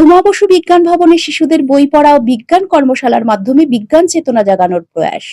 উমা বসু বিজ্ঞান ভবনে শিশুদের বই পড়া ও বিজ্ঞান কর্মশালার মাধ্যমে বিজ্ঞান চেতনা জাগানোর প্রয়াস।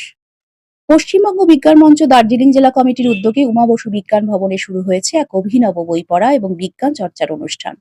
পশ্চিমবঙ্গ বিজ্ঞান মঞ্চ দার্জিলিং জেলা কমিটির উদ্যোগে উমা বসু বিজ্ঞান ভবনে শুরু হয়েছে এক অভিনব বই পড়া এবং বিজ্ঞান চর্চার অনুষ্ঠান।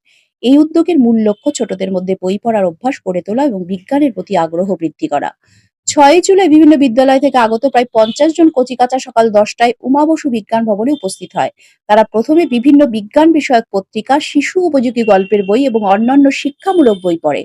এই উদ্যোগের মূল লক্ষ্য ছোটদের মধ্যে বই পড়ার অভ্যাস গড়ে তোলা এবং বিজ্ঞানের প্রতি আগ্রহ বৃদ্ধি করা। ছয় জুলাই বিভিন্ন বিদ্যালয় থেকে আগত প্রায় পঞ্চাশ জন কচিকাচা সকাল দশটায় উমা বসু বিজ্ঞান ভবনে উপস্থিত হয়। তারা প্রথমে বিভিন্ন বিজ্ঞান বিষয়ক পত্রিকা, শিশু উপযোগী গল্পের বই এবং অন্যান্য শিক্ষামূলক বই পড়ে।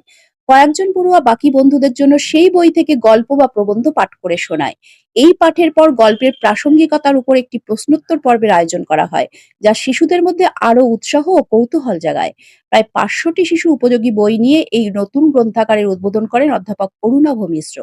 কয়েকজন পড়ুয়া বাকি বন্ধুদের জন্য সেই বই থেকে গল্প বা প্রবন্ধ পাঠ করে শোনায়। এই পাঠের পর গল্পের প্রাসঙ্গিকতার উপর একটি প্রশ্নোত্তর পর্বের আয়োজন করা হয়, যা শিশুদের মধ্যে আরও উৎসাহ ও কৌতূহল জাগায়। প্রায় পাঁচশোটি শিশু উপযোগী বই নিয়ে এই নতুন গ্রন্থাগারের উদ্বোধন করেন অধ্যাপক অরুণাভ মিশ্র।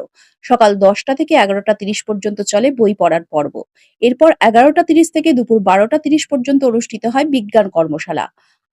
সকাল দশটা থেকে এগারোটা তিরিশ পর্যন্ত চলে বই পড়ার পর্ব। এরপর এগারোটা তিরিশ থেকে দুপুর বারোটা তিরিশ পর্যন্ত অনুষ্ঠিত হয় বিজ্ঞান কর্মশালা।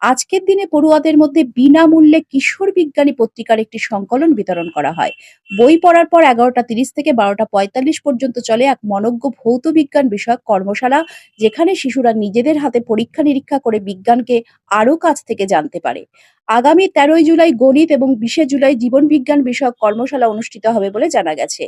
আজকের দিনে পড়ুয়াদের মধ্যে বিনামূল্যে কিশোর বিজ্ঞানী পত্রিকার একটি সংকলন বিতরণ করা হয়। বই পড়ার পর এগারোটা তিরিশ থেকে বারোটা পঁয়তাল্লিশ পর্যন্ত চলে এক মনজ্ঞ ভৌত বিজ্ঞান বিষয়ক কর্মশালা, যেখানে শিশুরা নিজেদের হাতে পরীক্ষা নিরীক্ষা করে বিজ্ঞানকে আরও কাছ থেকে জানতে পারে। আগামী তেরোই জুলাই গণিত এবং বিশে জুলাই জীবন বিজ্ঞান বিষয়ক কর্মশালা অনুষ্ঠিত হবে বলে জানা গেছে।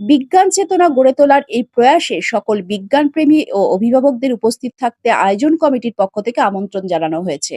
বিজ্ঞান চেতনা গড়ে তোলার এই প্রয়াসে সকল বিজ্ঞান প্রেমী ও অভিভাবকদের উপস্থিত থাকতে আয়োজন কমিটির পক্ষ থেকে আমন্ত্রণ জানানো হয়েছে।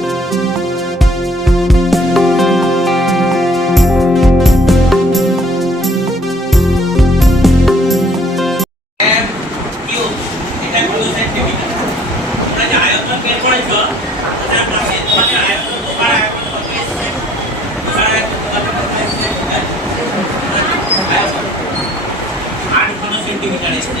সেন্টিমিটার এসছে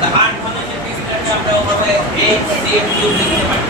তা আট ঘন সেন্টিমিটারকে আমরা ওভাবে এইচ কিউব লিখতে পারি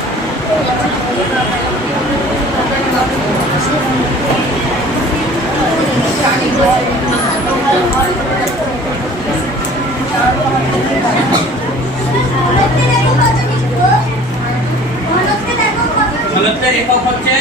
ঘনত্বের একক হচ্ছে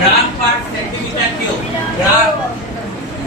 gram per centimetre cube. Gram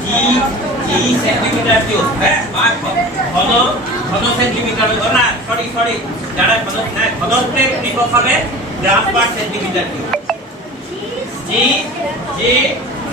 G G centimetre cube. হ্যাঁ আর ঘন ঘন সেন্টিমিটার না সরি সরি যারা ঘন হ্যাঁ ঘনত্বের একক হবে, gram per centimetre cube. G G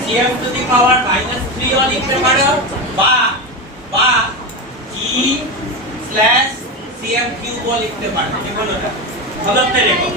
CM to the power minus three ও লিখতে পারো, বা বা, জি স্ল্যাশ সিএম কিউব লিখতে পারো, যে কোনোটা, ঘনত্বের একক।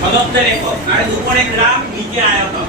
ঘনত্বের একক আর উপরে গ্রাম নিচে আয়তন।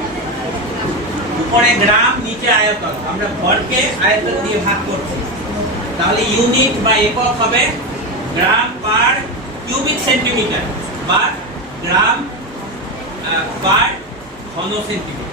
উপরে গ্রাম নিচে আয়তন। আমরা ভরকে আয়তন দিয়ে ভাগ করছি। তাহলে ইউনিট বা একক হবে গ্রাম পার কিউবিক সেন্টিমিটার বা গ্রাম পার ঘন সেন্টিমিটার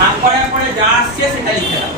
ভাগ করার পরে যা আসছে সেটা লিখে দাও।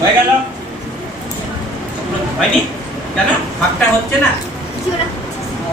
হয়ে গেল? হয়নি? কেন? ভাগটা হচ্ছে না?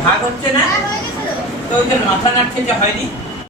ভাগ হচ্ছে না? তো। ওই যে মাথা নাড়ছে যে হয়নি?